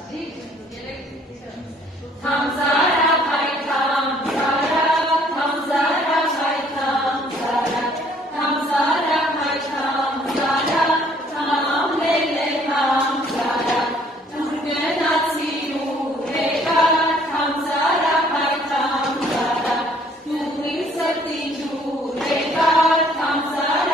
Sí.